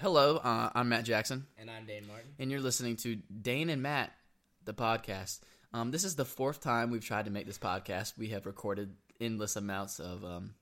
Hello, uh, I'm Matt Jackson, And I'm Dane Martin. and you're listening to Dane and Matt, the podcast. Um, this is the fourth time we've tried to make this podcast. We have recorded endless amounts of um,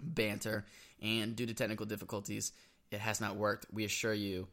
banter, and due to technical difficulties, it has not worked. We assure you,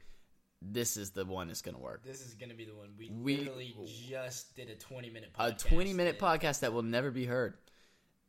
this is the one that's going to work. This is going to be the one. We, We- literally just did a 20 minute podcast. A 20 minute that- podcast that will never be heard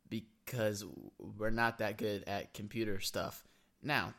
because we're not that good at computer stuff. Now,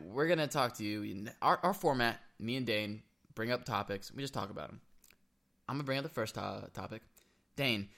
we're going to talk to you. Our, our format, me and Dane bring up topics. We just talk about them. I'm going to bring up the first to- topic. Dane,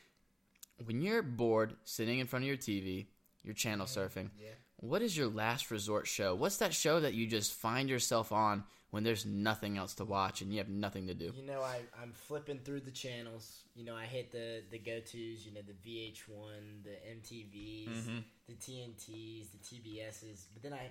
when you're bored sitting in front of your TV, you're channel surfing, Yeah. what is your last resort show? What's that show that you just find yourself on when there's nothing else to watch and you have nothing to do? You know, I, I'm flipping through the channels. You know, I hit the, the go tos, you know, the VH1, the MTVs, Mm-hmm. the TNTs, the TBSs. But then I,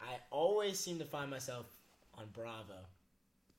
I always seem to find myself on Bravo.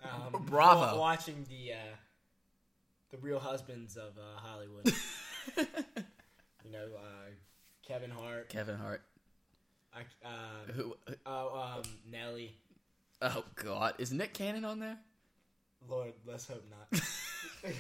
Um, Bravo. Watching the, uh, the real husbands of uh, Hollywood. you know, uh, Kevin Hart. Kevin Hart. I, uh, Who? Oh, um, Nelly. Oh God, is Nick Cannon on there? Lord, let's hope not.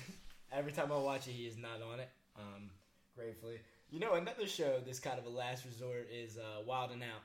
Every time I watch it, he is not on it. Um, gratefully. You know, another show This kind of a last resort is uh, Wild and Out.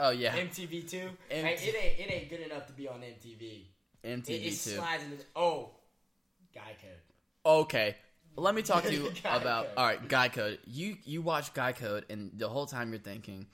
Oh yeah, MTV two. Hey, it ain't it ain't good enough to be on MTV. MTV It, it too. slides into the, oh, Guy Code. Okay, let me talk to you about. Code. All right, Guy Code. You you watch Guy Code, and the whole time you're thinking,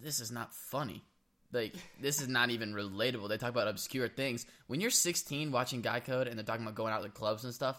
this is not funny. Like this is not even relatable. They talk about obscure things. When you're 16 watching Guy Code and they're talking about going out to clubs and stuff,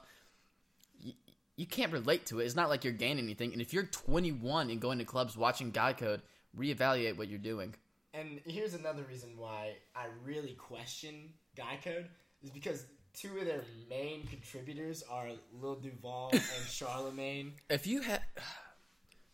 you can't relate to it. It's not like you're gaining anything. And if you're 21 and going to clubs watching Guy Code, reevaluate what you're doing. And here's another reason why I really question Guy Code is because two of their main contributors are Lil Duval and Charlemagne. If you had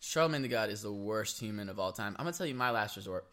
Charlemagne the God is the worst human of all time. I'm gonna tell you my last resort.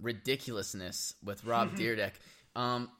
Ridiculousness with Rob Dyrdek. Um,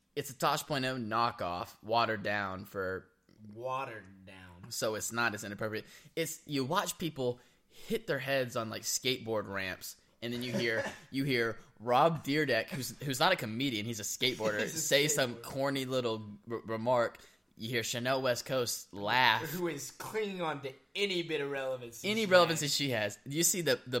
it's a Tosh.0 knockoff, watered down for Watered down. so it's not as inappropriate. It's you watch people hit their heads on like skateboard ramps, and then you hear you hear Rob Dyrdek, who's who's not a comedian, he's a skateboarder, He's a say some corny little r- remark. You hear Chanel West Coast laugh. who is clinging on to any bit of relevance. any relevancy has. she has. You see the the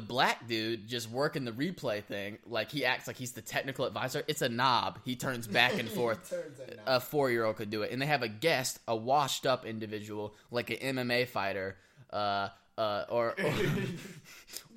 black dude just working the replay thing, like he acts like he's the technical advisor. It's a knob. He turns back and forth. Out a four year old could do it, and they have a guest, a washed up individual, like an MMA fighter, uh, uh, or, or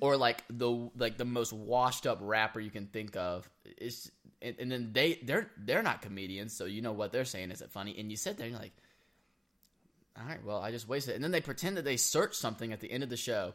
or like the like the most washed up rapper you can think of. It's and, and then they they're they're not comedians, so you know what they're saying isn't funny, and you sit there and you're like. All right, well, I just wasted it. And then they pretend that they search something at the end of the show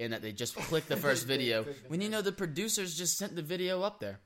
and that they just click the first video when you know the producers just sent the video up there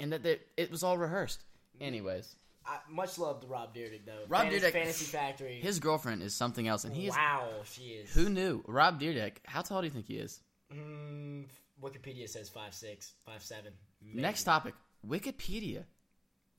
and that they, it was all rehearsed. Anyways, I, much love to Rob Dyrdek though. Rob Fantasy, Dyrdek- Fantasy Factory. his girlfriend is something else, and he is. wow, she is. Who knew? Rob Dyrdek. How tall do you think he is? Mm, Wikipedia says five six, five seven. Next topic Wikipedia.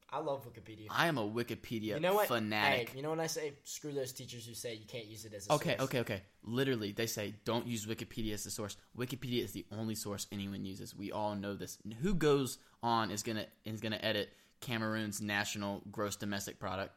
I love Wikipedia. I am a Wikipedia you know what? fanatic. Hey, you know what I say? Screw those teachers who say you can't use it as a Okay, source. okay, okay. Okay. Literally, they say don't use Wikipedia as the source. Wikipedia is the only source anyone uses. We all know this. And Who goes on is gonna is gonna edit Cameroon's national gross domestic product?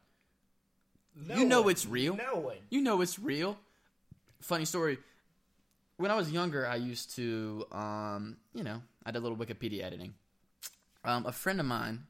No You know one. it's real. No one. You know it's real. Funny story. When I was younger, I used to, um, you know, I did a little Wikipedia editing. Um, a friend of mine,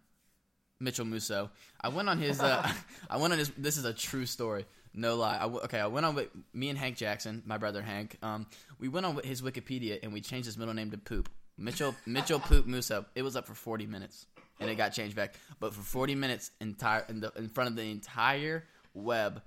Mitchell Musso, I went on his. Uh, I went on his. This is a true story, no lie. I w- okay, I went on with me and Hank Jackson, my brother Hank. Um, we went on with his Wikipedia and we changed his middle name to Poop. Mitchell Mitchell Poop Musso. It was up for forty minutes and it got changed back. But for forty minutes, entire in, the, in front of the entire web,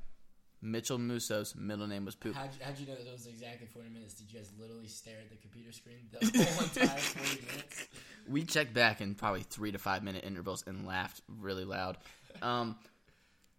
Mitchell Musso's middle name was Poop. How'd how'd you know that was exactly 40 minutes? Did you guys literally stare at the computer screen the whole entire 40 minutes? We checked back in probably three to five minute intervals and laughed really loud. Um,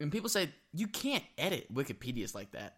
and people say you can't edit Wikipedia's like that.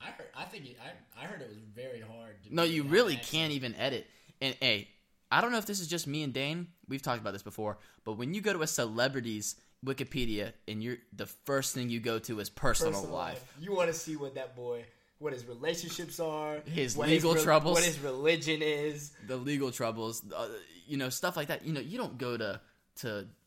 I heard, I think it, I, I heard it was very hard. To No, you really accent. can't even edit. And hey, I don't know if this is just me and Dane. We've talked about this before, but when you go to a celebrity's Wikipedia and you're the first thing you go to is personal, Personal life. You want to see what that boy, what his relationships are, His legal re- troubles. what his religion is. the legal troubles, uh, you know, stuff like that. You know, you don't go to to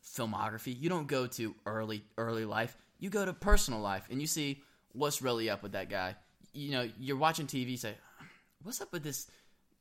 filmography. You don't go to early early life. You go to personal life, and you see what's really up with that guy. You know, you're watching TV. Say, "What's up with this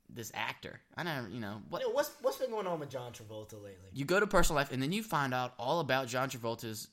this actor?" I don't, you know, what You know, what's what's been going on with John Travolta lately? you go to personal life, and then you find out all about John Travolta's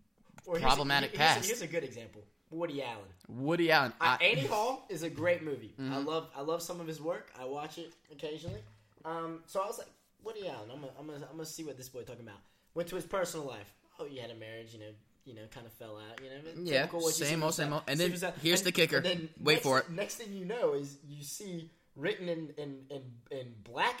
Or here's a- Problematic here's a- past. Here's a good example: Woody Allen. Woody Allen. I, I- Annie Hall is a great movie. Mm-hmm. I love I love some of his work. I watch it occasionally. Um, so I was like, Woody Allen. I'm gonna, I'm gonna I'm gonna see what this boy talking about. Went to his personal life. Oh, you had a marriage. You know, you know, kind of fell out. You know, Yeah, typical what you same old, same old. And then here's the kicker. then Wait next- for it. Next thing you know is you see written in in in, in black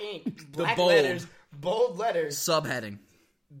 ink, black bold. letters, bold letters subheading.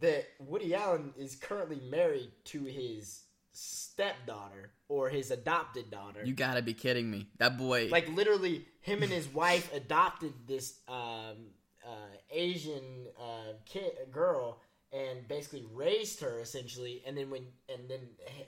that Woody Allen is currently married to his stepdaughter or his adopted daughter. You gotta be kidding me. That boy. like literally, him and his wife adopted this um, uh, Asian uh, kid girl and basically raised her essentially. And then when and then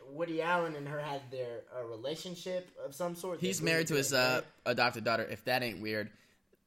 Woody Allen and her had their a relationship of some sort. he's married to his uh, adopted daughter. If that ain't weird,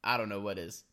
I don't know what is.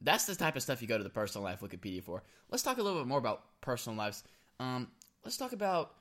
That's the type of stuff you go to the personal life Wikipedia for. Let's talk a little bit more about personal lives. Um, let's talk about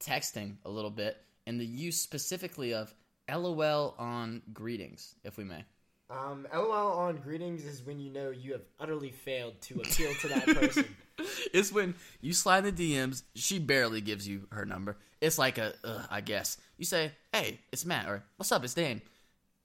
texting a little bit and the use specifically of LOL on greetings, if we may. Um, LOL on greetings is when you know you have utterly failed to appeal to that person. it's when you slide the DMs. She barely gives you her number. It's like a, Ugh, I guess. You say, "Hey, it's Matt," or "What's up, it's Dane."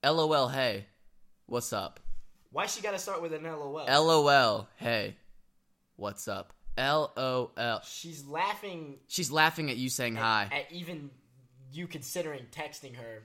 LOL, hey, what's up? Why she got to start with an LOL? LOL, hey, what's up? LOL. She's laughing She's laughing at you saying hi. at even you considering texting her, er,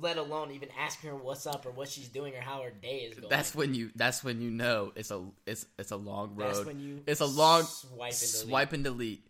let alone even asking her what's up or what she's doing or how her day is going. That's when you. That's when you know it's a. It's it's a long road. That's when you It's a long swipe and delete. swipe and delete.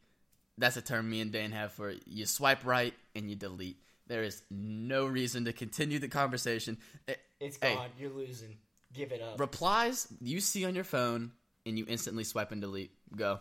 That's a term me and Dan have for it. you swipe right and you delete. There is no reason to continue the conversation. Eh, It's Hey. gone. You're losing. Give it up. replies you see on your phone and you instantly swipe and delete. Go.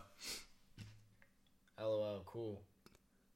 LOL. Cool.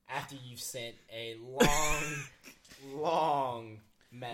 After you've sent a long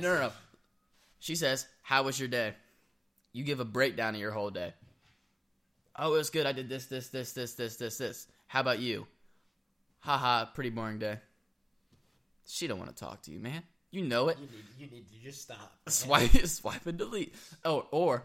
message. No, no, no. She says, "How was your day?" You give a breakdown of your whole day. Oh, it was good. I did this, this, this, this, this, this, this. How about you? Haha, pretty boring day. She don't want to talk to you, man. You know it. You need, you need to just stop. man. Swipe, swipe and delete. Oh, or,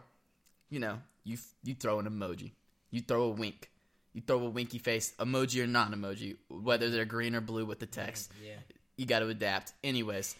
you know, you you throw an emoji. You throw a wink. You throw a winky face, emoji or non-emoji, whether they're green or blue with the text. Yeah. You got to adapt. Anyways,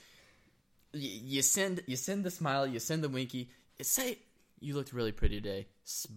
you send you send the smile, you send the winky. Say you looked really pretty today.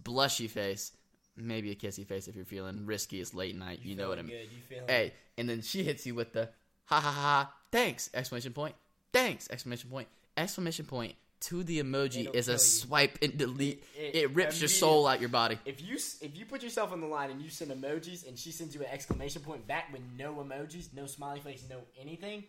Blushy face, maybe a kissy face if you're feeling risky. It's late night. You, know what I mean. You Hey, and then she hits you with the ha ha ha. Thanks! Exclamation point. Thanks! Exclamation point. Exclamation point. To the emoji is a you. swipe and delete. It- It, it rips your soul out your body. If you if you put yourself on the line and you send emojis and she sends you an exclamation point back with no emojis, no smiley face, no anything,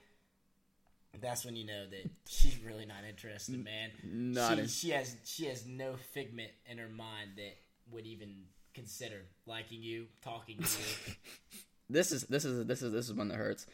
that's when you know that she's really not interested, man. not she, in- she has she has no figment in her mind that would even consider liking you, talking to you. this is this is this is this is one that hurts.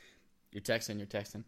You're texting, you're texting.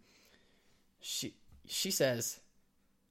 She she says,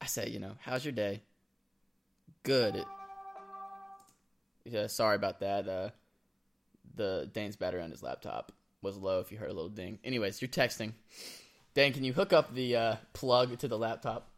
I say, you know, how's your day? Good. It, yeah, sorry about that. Uh, the Dane's battery on his laptop was low. If you heard a little ding. Anyways, you're texting. Dan, can you hook up the uh, plug to the laptop?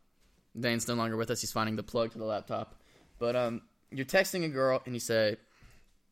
Dan's no longer with us. He's finding the plug to the laptop. But um, you're texting a girl and you say,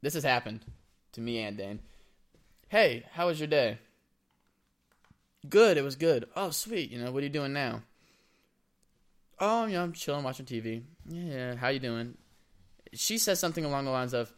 "This has happened to me and Dan." Hey, how was your day? Good, it was good. Oh, sweet. You know, what are you doing now? Oh, know, I'm chilling, watching TV. Yeah, how you doing? She says something along the lines of,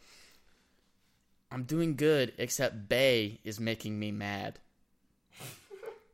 "I'm doing good, except Bay is making me mad."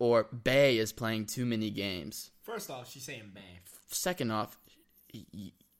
Or Bay is playing too many games. First off, she's saying Bay. Second off,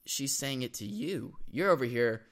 she's saying it to you. You're over here.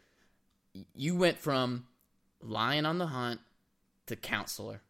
You went from lion on the hunt to counselor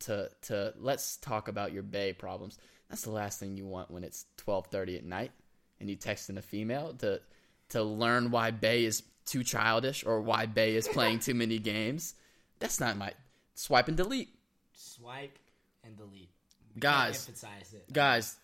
to to let's talk about your bay problems. That's the last thing you want when it's twelve thirty at night and you texting a female to to learn why bay is too childish or why bay is playing too many games. That's not my swipe and delete. Swipe and delete. We Guys. emphasize it. Guys,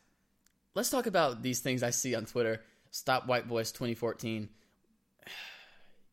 let's talk about these things I see on Twitter. Stop White Voice 2014.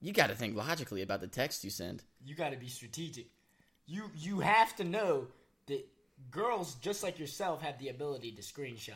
you got to think logically about the text you send. You got to be strategic. You you have to know that girls just like yourself have the ability to screenshot.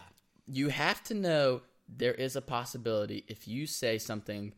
You have to know there is a possibility if you say something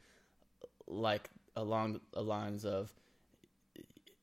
like along the lines of,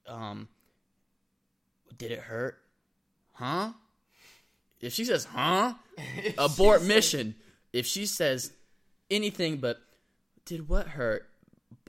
um, did it hurt? Huh? If she says, huh? Abort mission. If she says anything but, did what hurt?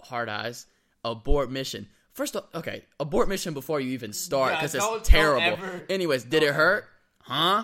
Hard eyes. Abort mission. First, of, okay, abort mission before you even start Yeah, because don't it's terrible. Anyways, did it hurt? Huh?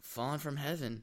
Fallen from heaven.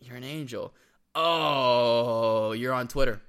You're an angel. Oh, you're on Twitter.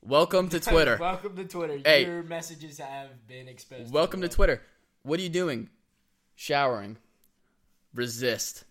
Welcome to Twitter. Welcome to Twitter. Hey. Your messages have been exposed. Welcome to world. Twitter. What are you doing? Showering. Resist.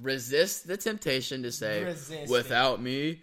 Resist the temptation to say, Resist without me.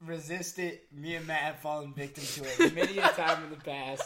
Resist it. Me and Matt have fallen victim to it many a time in the past.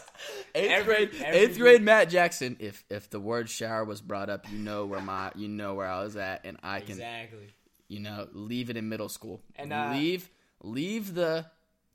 Eighth Every- grade, every eighth grade Matt Jackson. If if the word shower was brought up, you know where my you know where I was at, and I can Exactly. you know leave it in middle school. And, uh, leave leave the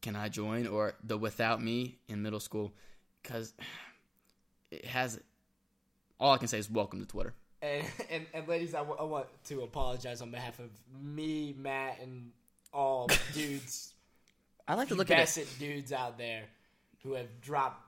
can I join or the without me in middle school because it has all I can say is welcome to Twitter. And, and, and ladies, I, w- I want to apologize on behalf of me, Matt, and all dudes, I like to look at it. dudes out there who have dropped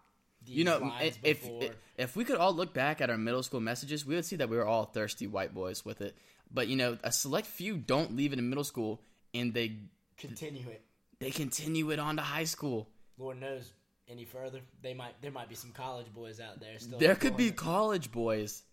these You know, lines if, before. if if we could all look back at our middle school messages, we would see that we were all thirsty white boys with it. But you know, a select few don't leave it in middle school, and they continue it. they continue it on to high school. Lord knows any further, they might there might be some college boys out there still. There could be college boys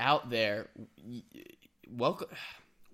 out there. Welcome,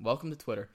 welcome to Twitter.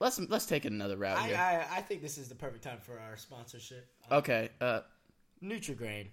Let's let's take it another route I, here. I I think this is the perfect time for our sponsorship. Uh, okay, uh, Nutrigrain.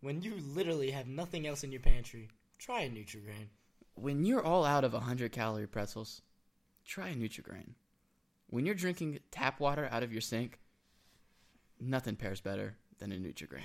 When you literally have nothing else in your pantry, try a Nutrigrain. when you're all out of 100 calorie pretzels, try a Nutrigrain. When you're drinking tap water out of your sink, nothing pairs better than a Nutrigrain.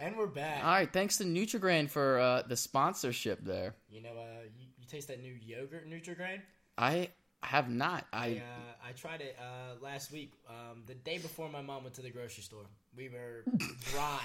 And we're back. All right, thanks to Nutrigrain for uh, the sponsorship there. You know, uh, you, you taste that new yogurt Nutrigrain? I have not. I I uh, I tried it uh, last week, um, the day before my mom went to the grocery store. We were dry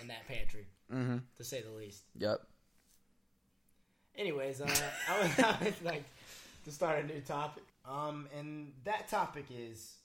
in that pantry, mm-hmm. to say the least. Yep. Anyways, uh, I, would, I would like to start a new topic. Um, and that topic is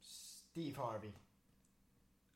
Steve Harvey.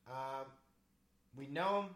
Um, we know him,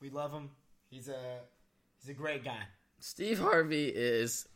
we love him. He's a he's a great guy. Steve Harvey is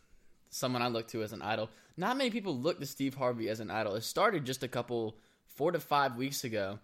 someone I look to as an idol. Not many people look to Steve Harvey as an idol. It started just a couple, four to five weeks ago.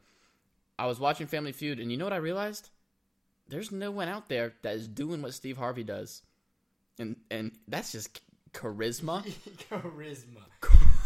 I was watching Family Feud, and you know what I realized? There's no one out there that is doing what Steve Harvey does, and and that's just charisma, Charisma,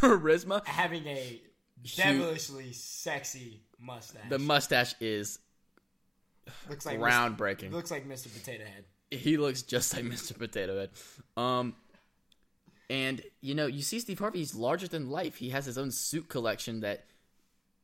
charisma. having a Shoot. devilishly sexy mustache. The mustache is looks like groundbreaking. Mr. looks like Mr. Potato Head. he looks just like Mr. Potato Head. Um, and you know, you see Steve Harvey. He's larger than life. He has his own suit collection that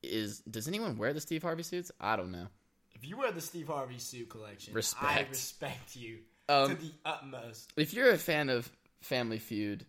is. Does anyone wear the Steve Harvey suits? I don't know. If you wear the Steve Harvey suit collection, respect. I Respect. you Um, to the utmost. If you're a fan of Family Feud,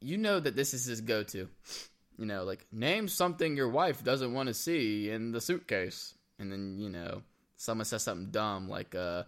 you know that this is his go-to. You know, like name something your wife doesn't want to see in the suitcase, and then you know someone says something dumb like uh,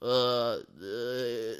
uh, uh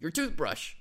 your toothbrush.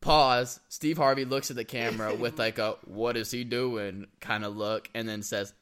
Pause. Steve Harvey looks at the camera with like a "What is he doing?" kind of look, and then says,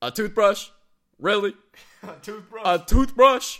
"A toothbrush? Really? A toothbrush. A toothbrush?"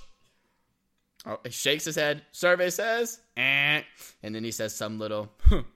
Oh, he shakes his head. Survey says, eh. and then he says some little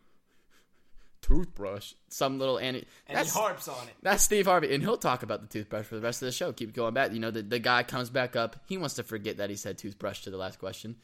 toothbrush, some little and and that's he harps on it. that's Steve Harvey, and he'll talk about the toothbrush for the rest of the show. Keep going back. You know, the the guy comes back up. He wants to forget that he said toothbrush to the last question.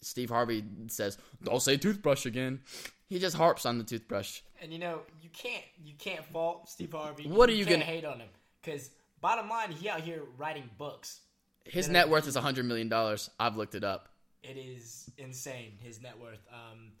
Steve Harvey says, "Don't say toothbrush again." He just harps on the toothbrush. And you know, you can't you can't fault Steve Harvey. What are you can't gonna- hate on him? Because bottom line, he out here writing books. His net worth is a hundred million dollars. I've looked it up. It is insane. His net worth. Um,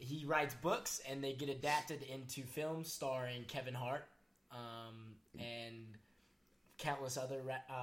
he writes books, and they get adapted into films starring Kevin Hart um, and countless other uh,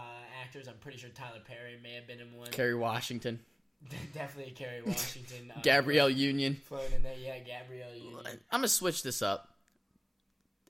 actors. I'm pretty sure Tyler Perry may have been in one. Kerry Washington, Definitely Kerry Washington. Uh, Gabrielle Union. floating in there. Yeah, Gabrielle Union. I'm gonna switch this up.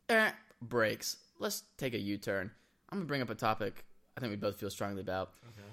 Eh, breaks, let's take a U turn. I'm gonna bring up a topic I think we both feel strongly about. Okay.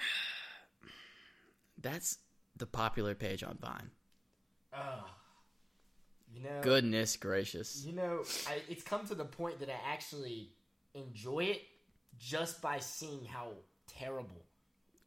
That's the popular page on Vine. Oh. You know. Goodness gracious. You know, I, it's come to the point that I actually enjoy it just by seeing how terrible.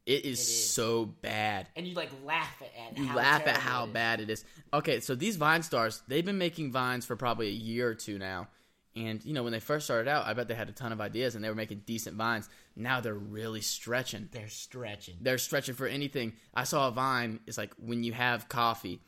It is, It is. so bad. And you like laugh at, You how laugh at how it bad it is. Okay, so these Vine stars, they've been making Vines for probably a year or two now. And, you know, when they first started out, I bet they had a ton of ideas and they were making decent Vines. Now they're really stretching. They're stretching. They're stretching for anything. I saw a Vine, it's like when you have coffee,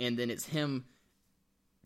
and then it's him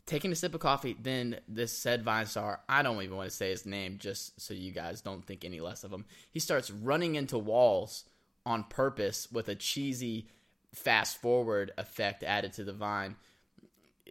taking a sip of coffee, then this said Vine star, I don't even want to say his name just so you guys don't think any less of him. He starts running into walls on purpose with a cheesy fast forward effect added to the Vine.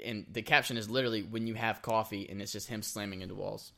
And the caption is literally when you have coffee, and it's just him slamming into walls.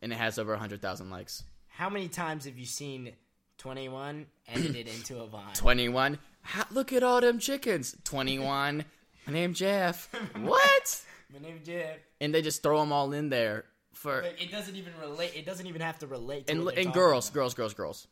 And it has over 100,000 likes. How many times have you seen 21 edited into a vine? 21. Ha- look at all them chickens. 21. My name's Jeff. What? My name's Jeff. And they just throw them all in there for But it doesn't even relate. It doesn't even have to relate to and and girls, about. girls, girls, girls.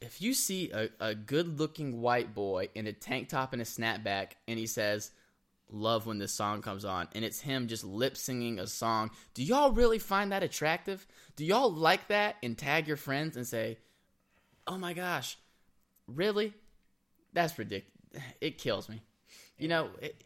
If you see a, a good looking white boy in a tank top and a snapback and he says, Love when this song comes on, and it's him just lip singing a song, do y'all really find that attractive? Do y'all like that and tag your friends and say, Oh my gosh, really? That's ridiculous. It kills me. You know, it,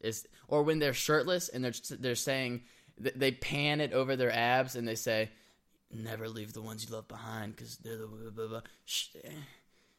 it's or when they're shirtless and they're they're saying they pan it over their abs and they say, "Never leave the ones you love behind," because they're the blah, blah, blah. Shh.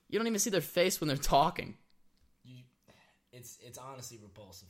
You don't even see their face when they're talking. You, it's it's honestly repulsive.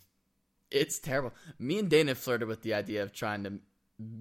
It's terrible. Me and Dana flirted with the idea of trying to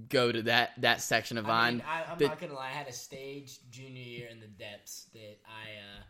go to that that section of I Vine. mean, I, I'm that- not gonna lie. I had a stage junior year in the depths that I uh,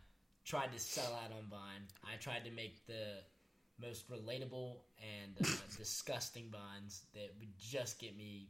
tried to sell out on Vine. I tried to make the most relatable and uh, disgusting Vines that would just get me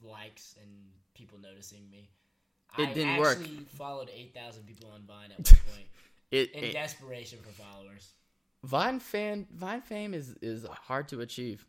likes and people noticing me. It I didn't work. actually followed 8,000 people on Vine at one point it, in it- desperation for followers. Vine fan Vine fame is is hard to achieve,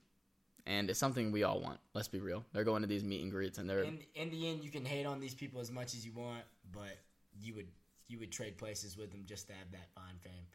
and it's something we all want. Let's be real. They're going to these meet and greets, and they're In, in the end, you can hate on these people as much as you want, but you would you would trade places with them just to have that Vine fame.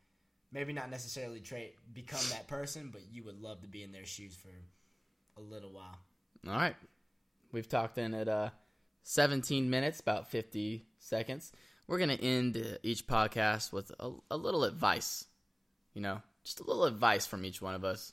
Maybe not necessarily trade become that person, but you would love to be in their shoes for a little while. All right. We've talked in at uh, 17 minutes, about 50 seconds. We're going to end uh, each podcast with a, a little advice. You know, just a little advice from each one of us.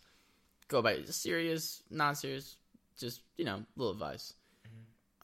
Go by. Serious, non serious, just, you know, little advice.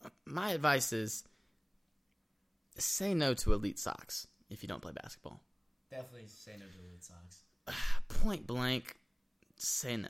Uh, My advice is say no to elite socks if you don't play basketball. Definitely say no to elite socks. point blank, say no.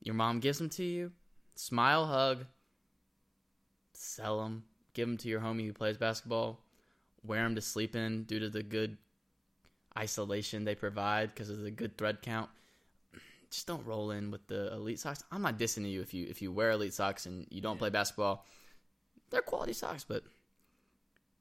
Your mom gives them to you. Smile, hug, sell them, give them to your homie who plays basketball. Wear them to sleep in due to the good isolation they provide because of the good thread count. Just don't roll in with the elite socks. I'm not dissing you if you if you wear elite socks and you don't play basketball. They're quality socks, but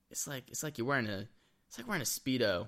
it's like it's like you're wearing a it's like wearing a speedo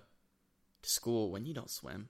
to school when you don't swim.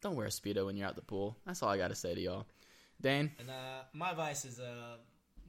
Don't wear a speedo when you're out the pool. That's all I got to say to y'all. Dane, And uh, my advice is a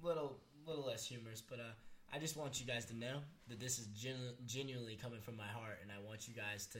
little little less humorous, but uh, I just want you guys to know that this is genu- genuinely coming from my heart, and I want you guys to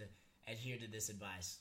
adhere to this advice.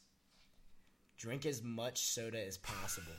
Drink as much soda as possible.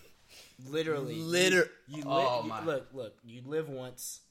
Literally, Liter- You, li- Oh, you- look, look. You live once.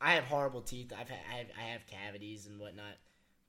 I have horrible teeth. I've had, I have, I have cavities and whatnot.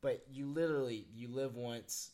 But you literally, you live once.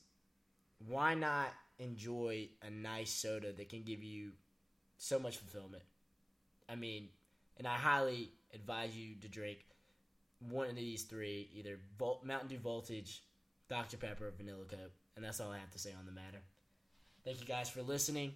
Why not enjoy a nice soda that can give you so much fulfillment? I mean, and I highly advise you to drink one of these three: either Vol- Mountain Dew Voltage, Dr Pepper, or Vanilla Coke. And that's all I have to say on the matter. Thank you guys for listening.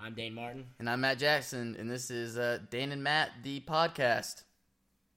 I'm Dane Martin. and I'm Matt Jackson, and this is uh, Dane and Matt, the podcast.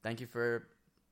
Thank you for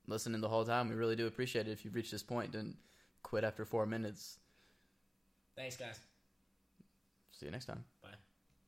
listening the whole time. We really do appreciate it. If you've reached this point, and quit after four minutes. Thanks, guys. See you next time.